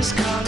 is coming.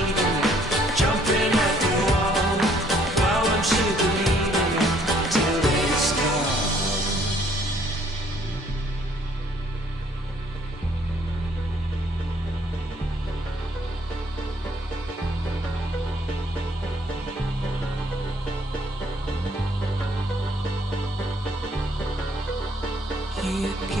Say